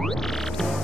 you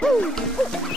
Woo!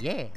Yeah.